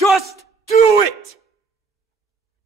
Just do it!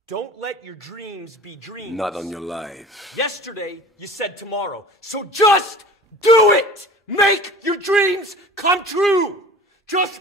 Don't let your dreams be dreams. Not on your life. Yesterday, you said tomorrow. So just do it! Make your dreams come true! Just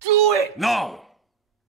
do it! No!